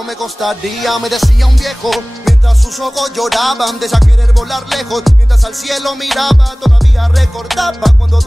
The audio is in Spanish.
me costaría, me decía un viejo, mientras sus ojos lloraban, de querer volar lejos, mientras al cielo miraba, todavía recordaba cuando